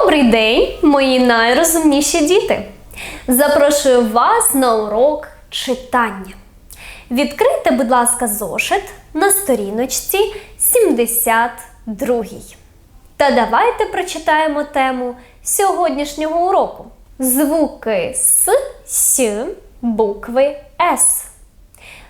Добрий день, мої найрозумніші діти! Запрошую вас на урок читання. Відкрийте, будь ласка, зошит на сторіночці 72. Та давайте прочитаємо тему сьогоднішнього уроку. Звуки С, С, букви С.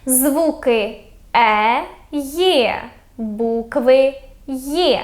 Звуки Е, Є, букви Є.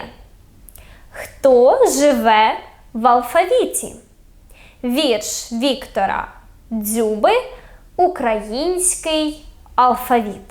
Хто живе в алфавіті? Вірш Віктора Дзюби Український алфавіт.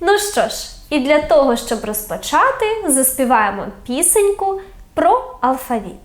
Ну що ж, і для того, щоб розпочати, заспіваємо пісеньку про алфавіт.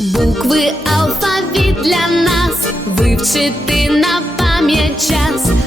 Букви алфавіт для нас вивчити на пам'ять час.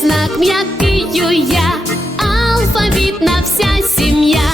Знак м'який я. Алфавітна вся сім'я.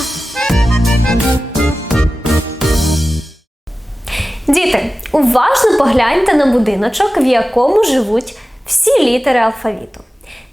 Діти, уважно погляньте на будиночок, в якому живуть всі літери алфавіту.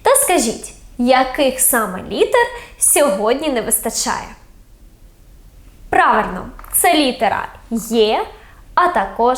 Та скажіть, яких саме літер сьогодні не вистачає? Правильно, це літера Є, а також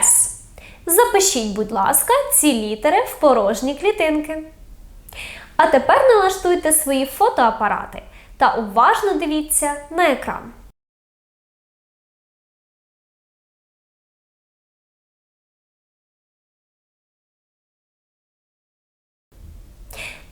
С. Запишіть, будь ласка, ці літери в порожні клітинки. А тепер налаштуйте свої фотоапарати та уважно дивіться на екран.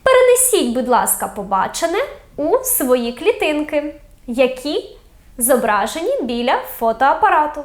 Перенесіть, будь ласка, побачене у свої клітинки, які зображені біля фотоапарату.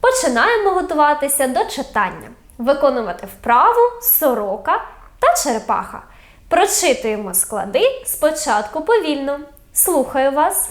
Починаємо готуватися до читання, виконувати вправу сорока та черепаха. Прочитуємо склади спочатку повільно. Слухаю вас.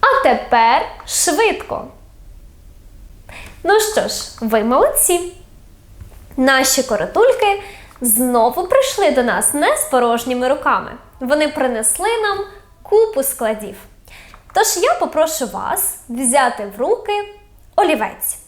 А тепер швидко. Ну що ж, ви молодці. Наші коротульки знову прийшли до нас не з порожніми руками. Вони принесли нам купу складів. Тож я попрошу вас взяти в руки олівець.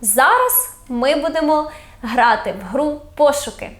Зараз ми будемо грати в гру пошуки.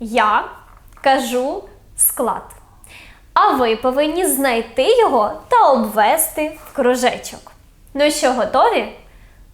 Я кажу склад. А ви повинні знайти його та обвести в кружечок. Ну що, готові?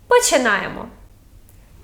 Починаємо.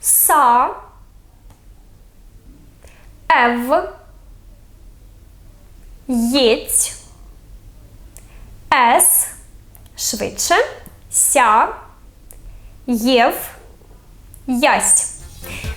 Са. Ев. Єць. С. Швидше. Ся. Єв. Ясть.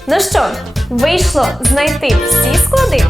Ну що, вийшло знайти всі склади?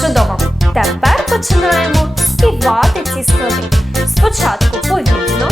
Чудово! Тепер починаємо співати ці склади. Спочатку повільно,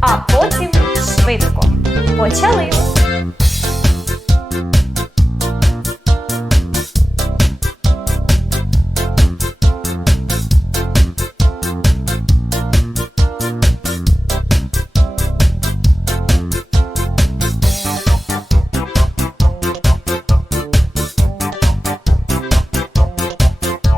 а потім швидко. Почали!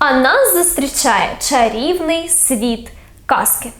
А нас зустрічає чарівний світ казки.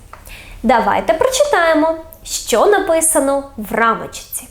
Давайте прочитаємо, що написано в рамочці.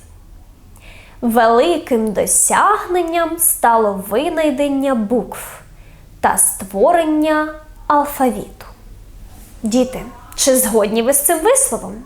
Великим досягненням стало винайдення букв та створення алфавіту. Діти, чи згодні ви з цим висловом?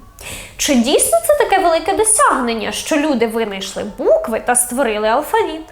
Чи дійсно це таке велике досягнення, що люди винайшли букви та створили алфавіт?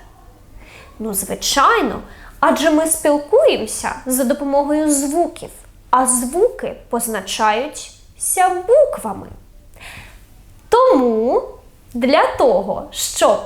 Ну, звичайно, адже ми спілкуємося за допомогою звуків, а звуки позначаються буквами. Тому для того, щоб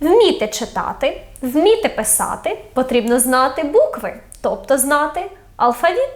вміти читати, вміти писати, потрібно знати букви, тобто знати алфавіт.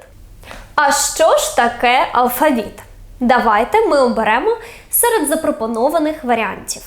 А що ж таке алфавіт? Давайте ми оберемо серед запропонованих варіантів.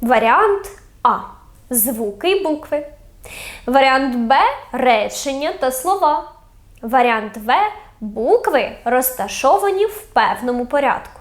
Варіант А. Звуки і букви. Варіант Б речення та слова. Варіант В букви розташовані в певному порядку.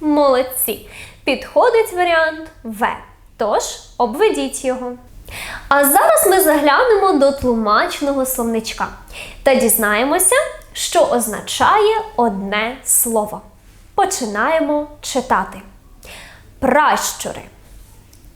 Молодці! Підходить варіант В. Тож обведіть його. А зараз ми заглянемо до тлумачного словничка та дізнаємося, що означає одне слово. Починаємо читати. Пращури.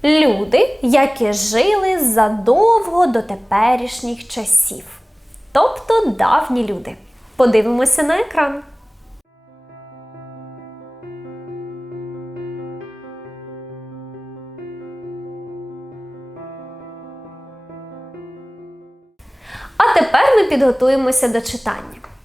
Люди, які жили задовго до теперішніх часів. Тобто давні люди. Подивимося на екран. А тепер ми підготуємося до читання.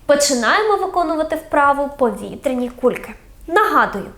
Починаємо виконувати вправу повітряні кульки. Нагадую,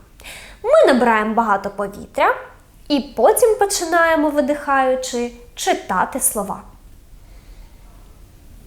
ми набираємо багато повітря і потім починаємо, видихаючи, читати слова.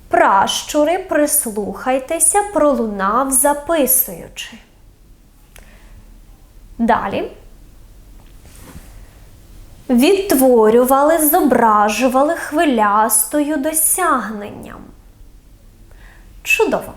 Пращури, прислухайтеся, пролунав, записуючи. Далі. Відтворювали, зображували хвилястою досягненням. Чудово!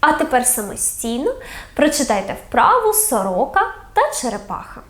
А тепер самостійно прочитайте вправу сорока та черепаха.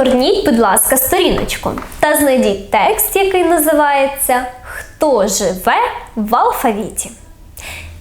Перегорніть, будь ласка, сторіночку та знайдіть текст, який називається Хто живе в алфавіті.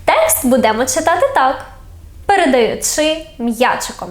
Текст будемо читати так, передаючи м'ячиком.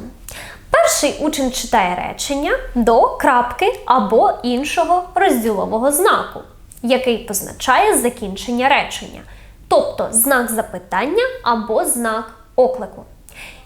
Перший учень читає речення до крапки або іншого розділового знаку, який позначає закінчення речення, тобто знак запитання або знак оклику.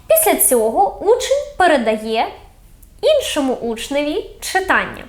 Після цього учень передає іншому учневі читання.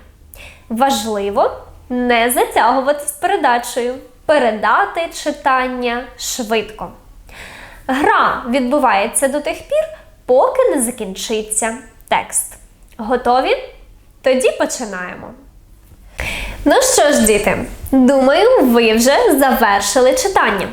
Важливо не затягувати з передачею, передати читання швидко. Гра відбувається до тих пір, поки не закінчиться текст. Готові? Тоді починаємо. Ну що ж, діти, думаю, ви вже завершили читання.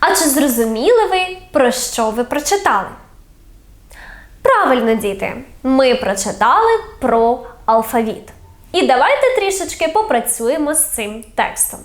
А чи зрозуміли ви, про що ви прочитали? Правильно, діти, ми прочитали про алфавіт. І давайте трішечки попрацюємо з цим текстом.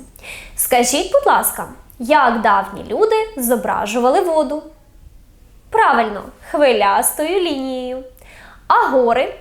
Скажіть, будь ласка, як давні люди зображували воду? Правильно, хвилястою лінією. А гори?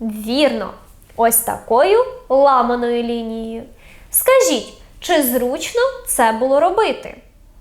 Вірно, ось такою ламаною лінією. Скажіть, чи зручно це було робити?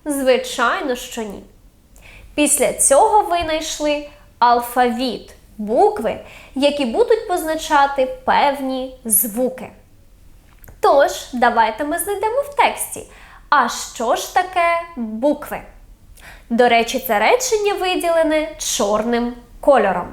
Звичайно, що ні. Після цього винайшли алфавіт, букви, які будуть позначати певні звуки. Тож, давайте ми знайдемо в тексті. А що ж таке букви? До речі, це речення виділене чорним кольором.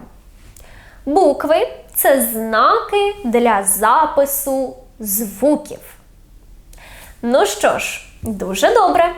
Букви це знаки для запису звуків. Ну що ж, дуже добре.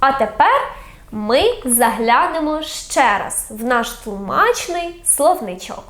А тепер ми заглянемо ще раз в наш тлумачний словничок.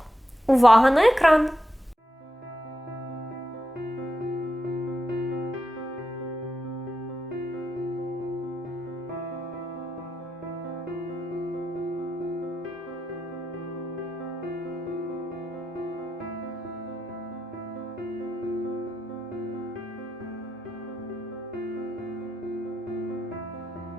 Увага на екран!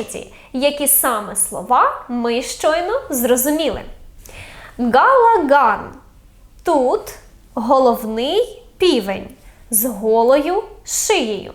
Зошиті, які саме слова ми щойно зрозуміли. Галаган. Тут головний півень з голою шиєю.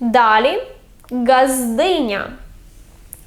Далі газдиня,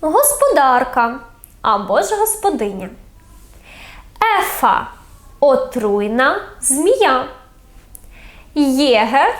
господарка або ж господиня. Ефа отруйна змія. Єгер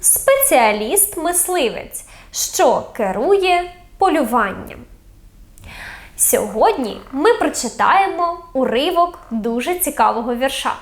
спеціаліст-мисливець, що керує полюванням. Сьогодні ми прочитаємо уривок дуже цікавого вірша.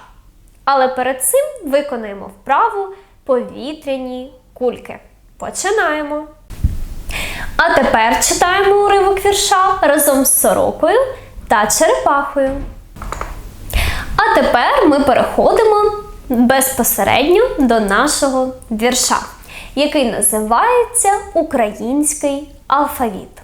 Але перед цим виконаємо вправу повітряні кульки. Починаємо. А тепер читаємо уривок вірша разом з сорокою та черепахою. А тепер ми переходимо безпосередньо до нашого вірша, який називається Український алфавіт.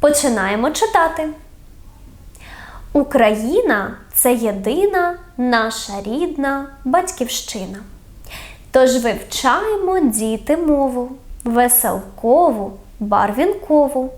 Починаємо читати. Україна це єдина наша рідна батьківщина. Тож вивчаємо діти мову, веселкову, барвінкову.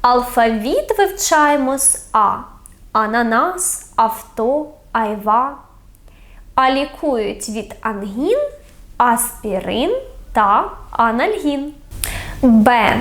Алфавіт вивчаємо з А, ананас, авто, айва. А лікують від ангін, аспірин та анальгін. Б.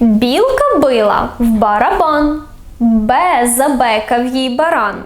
Білка била в барабан, Б забекав їй баран.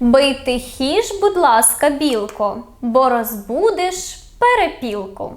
Бий тихіш, будь ласка, білко, бо розбудиш перепілку.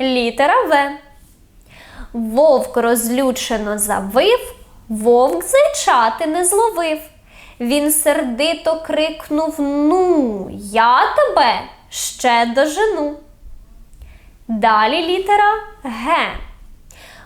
Літера В. Вовк розлючено завив, вовк зайчати не зловив. Він сердито крикнув Ну, я тебе ще дожену. Далі літера Г.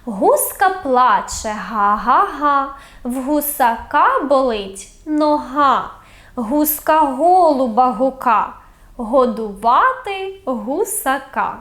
Гуска плаче, га-га-га, в гусака болить нога, гуска голуба гука, годувати гусака.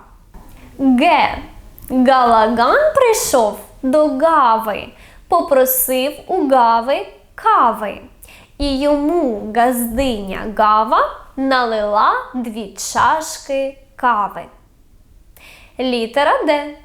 Г. Галаган прийшов до гави, попросив у гави кави. І йому газдиня гава налила дві чашки кави. Літера Д.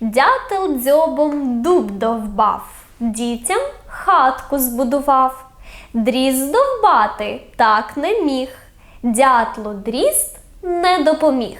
Дятел дзьобом дуб довбав, дітям хатку збудував. Дрізд довбати так не міг, дятлу дрізд не допоміг.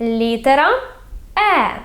Літера Е.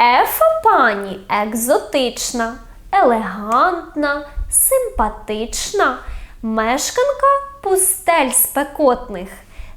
Ефа пані екзотична, елегантна, симпатична, мешканка пустель спекотних.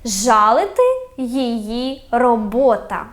Жалити її робота.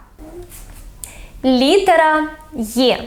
Літера Є.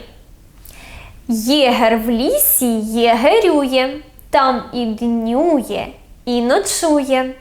Єгер в лісі єгерює, там і днює, і ночує.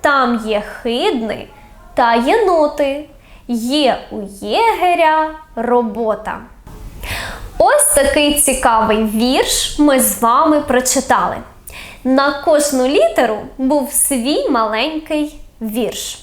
Там є хидни та єноти. Є у єгеря робота. Ось такий цікавий вірш ми з вами прочитали. На кожну літеру був свій маленький вірш.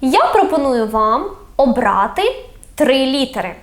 Я пропоную вам обрати три літери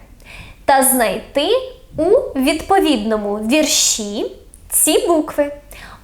та знайти у відповідному вірші ці букви,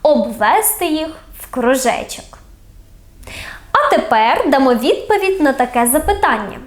обвести їх в кружечок. А тепер дамо відповідь на таке запитання.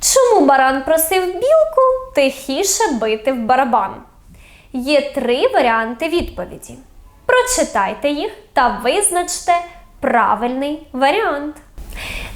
Чому баран просив білку тихіше бити в барабан? Є три варіанти відповіді. Прочитайте їх та визначте правильний варіант.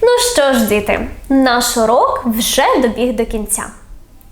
Ну що ж, діти, наш урок вже добіг до кінця.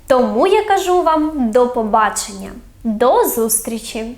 Тому я кажу вам до побачення, до зустрічі!